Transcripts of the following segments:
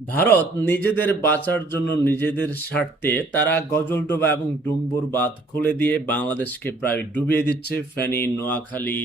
ভারত নিজেদের বাঁচার জন্য নিজেদের স্বার্থে তারা গজলডোবা এবং ডুম্বুর বাঁধ খুলে দিয়ে বাংলাদেশকে প্রায় ডুবিয়ে দিচ্ছে ফেনী, নোয়াখালী,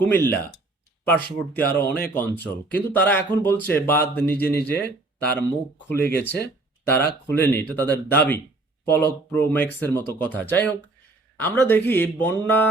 কুমিল্লা, পার্শ্ববর্তী আরও অনেক অঞ্চল। কিন্তু তারা এখন বলছে বাঁধ নিজে নিজে, তার মুখ খুলে গেছে, তারা খুলেনি এটা তাদের দাবি। পলক প্রো ম্যাক্সের মতো কথা। যাই হোক, আমরা দেখি বন্যা,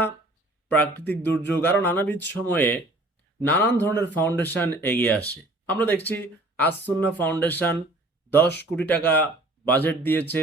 প্রাকৃতিক দুর্যোগ আরও নানাবিধ সময়ে নানান ধরনের ফাউন্ডেশন এগিয়ে আসে। আমরা দেখছি আসুন্না ফাউন্ডেশন দশ কোটি টাকা বাজেট দিয়েছে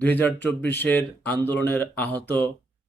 দুই হাজার চব্বিশের আন্দোলনের আহত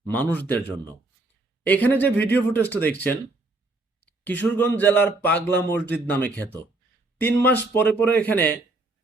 মানুষদের জন্য। এখানে যে ভিডিও ফুটেজটা দেখছেন, কিশোরগঞ্জ জেলার পাগলা মসজিদ নামে খ্যাত। তিন মাস পরে পরে এখানে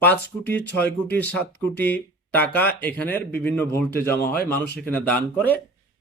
পাঁচ কোটি, ছয় কোটি, সাত কোটি টাকা এখানের বিভিন্ন ভোল্টে জমা হয়। মানুষ এখানে দান করে।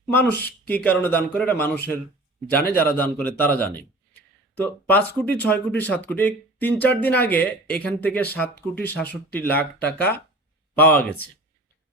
মানুষ কি কারণে দান করে? এটা মানুষের জানে, যারা দান করে তারা জানে। তো পাঁচ কোটি, ছয় কোটি, সাত কোটি তিন, চার দিন আগে এখান থেকে সাত কোটি সাতষট্টি লাখ টাকা পাওয়া গেছে।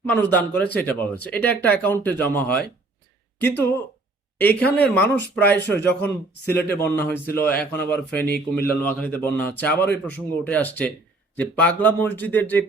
মানুষ দান করেছে, এটা পাওয়া গেছে। এটা একটা অ্যাকাউন্টে জমা হয়। কিন্তু এখানের মানুষ প্রায়শই যখন সিলেটে বন্যা হয়েছিল, এখন আবার ফেনী, কুমিল্লা, নোয়াখালীতে বন্যা হচ্ছে, আবার ওই প্রসঙ্গ উঠে আসছে যে পাগলা মসজিদের যে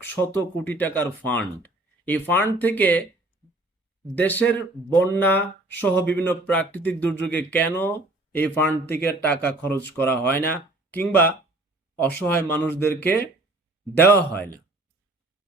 শত কোটি টাকার ফান্ড এই ফান্ড থেকে দেশের বন্যা সহ বিভিন্ন প্রাকৃতিক দুর্যোগে কেন এই ফান্ড থেকে টাকা খরচ করা হয় না কিংবা অসহায় মানুষদেরকে দেওয়া হয় না।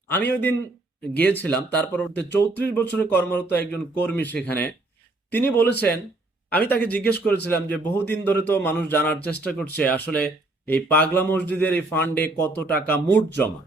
আমি ওই দিন গিয়েছিলাম, তার পরবর্তী চৌত্রিশ বছরে কর্মরত একজন কর্মী সেখানে। তিনি বলেছেন, আমি তাকে জিজ্ঞেস করেছিলাম যে, বহুদিন ধরে তো মানুষ জানার চেষ্টা করছে, আসলে এই পাগলা মসজিদের এই ফান্ডে কত টাকা মোট জমা?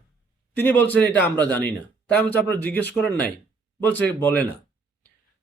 তিনি বলছেন, এটা আমরা জানি না। তাই আমি আপনারা জিজ্ঞেস করেন নাই? বলছে, বলে না।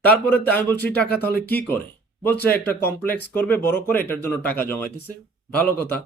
তারপরে আমি বলছি টাকা তাহলে কি করে? বলছে, একটা কমপ্লেক্স করবে, বড় করে এটার জন্য টাকা জমাইতেছে। ভালো কথা।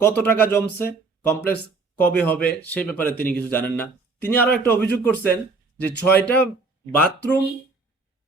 কত টাকা জমছে কমপ্লেক্স কবে হবে সেই ব্যাপারে তিনি কিছু জানেন না। তিনি আরও একটা অভিযোগ করছেন যে, ছয়টা বাথরুম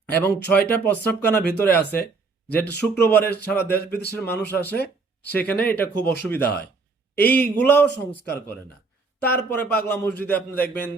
এবং ছয়টা প্রস্রাবখানা ভিতরে আছে, যেটা শুক্রবারে সারা দেশ বিদেশের মানুষ আসে, সেখানে এটা খুব অসুবিধা হয়। এইগুলাও সংস্কার করে না। তারপরে পাগলা মসজিদে আপনি দেখবেন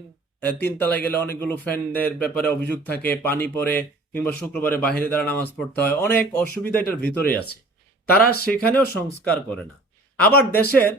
তিনতলায় গেলে অনেকগুলো ফ্যানদের ব্যাপারে অভিযোগ থাকে, পানি পড়ে কিংবা শুক্রবারে বাইরে দ্বারা নামাজ পড়তে হয়, অনেক অসুবিধা এটার ভিতরে আছে। তারা সেখানেও সংস্কার করে না। আবার দেশের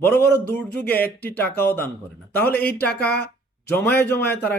বড় বড় দুর্যোগে একটি টাকাও দান করে না। তাহলে এই টাকা জমায়ে জমায়ে তারা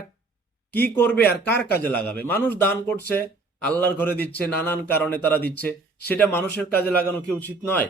কি করবে আর কার কাজে লাগাবে? মানুষ দান করছে, আল্লাহর ঘরে দিচ্ছে, নানান কারণে তারা দিচ্ছে। সেটা মানুষের কাজে লাগানো কি উচিত নয়?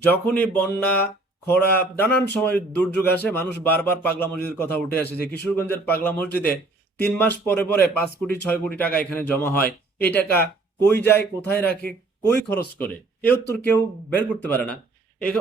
যখনই বন্যা, খরা, নানান সময় দুর্যোগ আসে, মানুষ বারবার পাগলা মসজিদের কথা উঠে আসে যে কিশোরগঞ্জের পাগলা মসজিদে তিন মাস পরে পরে পাঁচ কোটি, ছয় কোটি টাকা এখানে জমা হয়। এই টাকা কই যায়, কোথায় রাখে, কই খরচ করে? এ উত্তর কেউ বের করতে পারে না।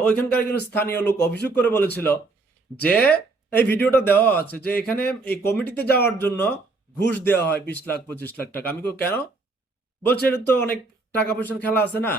ওইখানকার একজন স্থানীয় লোক অভিযোগ করে বলেছিল যে, এই ভিডিওটা দেওয়া আছে যে এখানে এই কমিটিতে যাওয়ার জন্য ঘুষ দেওয়া হয় বিশ লাখ, পঁচিশ লাখ টাকা। আমি কেন? বলছে, এটা তো অনেক টাকা পয়সার খেলা আছে না।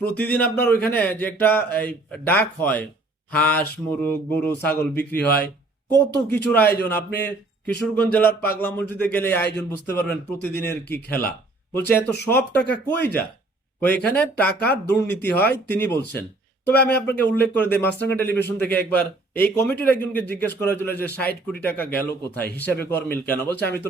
প্রতিদিন আপনার ওইখানে যে একটা, এই ডাক হয়, হাঁস, মুরগ, গরু, ছাগল বিক্রি হয়। কত কিছুর আয়োজন? আপনি কিশোরগঞ্জ জেলার পাগলা মসজিদে গেলে আয়োজন বুঝতে পারবেন প্রতিদিনের কি খেলা। বলছে, এত সব টাকা কই যায়? কই, এখানে টাকা দুর্নীতি হয়, তিনি বলছেন। তবে আমি আপনাকে উল্লেখ করে দিই মাছরাঙ্গা টেলিভিশন থেকে একবার এই কমিটির একজনকে জিজ্ঞেস করা হয়েছিল যে, ষাট কোটি টাকা গেল কোথায়? হিসাবে কর মিল কেন? বলছে, আমি তো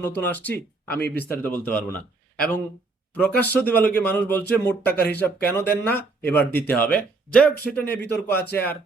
নতুন আসছি, আমি বিস্তারিত বলতে পারব না। এবং প্রকাশ্য দিবালোকে মানুষ বলছে, মোট টাকার হিসাব কেন দেন না? এবার দিতে হবে। যাই হোক, সেটা নিয়ে বিতর্ক আছে। আর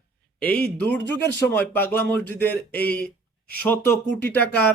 এই দুর্যোগের সময় পাগলা মসজিদের এই শত কোটি টাকার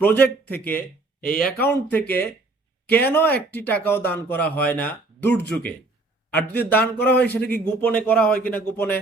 প্রজেক্ট থেকে, এই অ্যাকাউন্ট থেকে কেন একটি টাকাও দান করা হয় না দুর্যোগে? আর যদি দান করা হয়, সেটা কি গোপনে করা হয় কিনা? গোপনে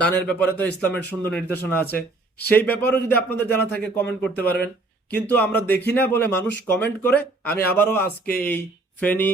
দানের ব্যাপারে তো ইসলামের সুন্দর নির্দেশনা আছে। সেই ব্যাপারেও যদি আপনাদের জানা থাকে কমেন্ট করতে পারবেন। কিন্তু আমরা দেখি না বলে মানুষ কমেন্ট করে। আমি আবারও আজকে এই ফেনী,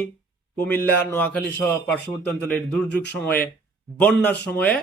কুমিল্লা, নোয়াখালী সহ পার্শ্ববর্তী অঞ্চলের দুর্যোগ সময়ে, বন্যার সময়ে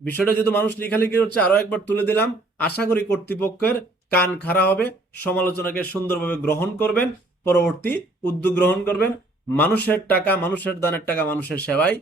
বিষয়টা যেহেতু মানুষ লেখালেখি হচ্ছে, আরও একবার তুলে দিলাম। আশা করি কর্তৃপক্ষের কান খাড়া হবে, সমালোচনাকে সুন্দরভাবে গ্রহণ করবেন, পরবর্তী উদ্যোগ গ্রহণ করবেন। মানুষের টাকা, মানুষের দানের টাকা, মানুষের সেবায়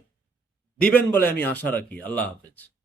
দিবেন বলে আমি আশা রাখি। আল্লাহ হাফেজ।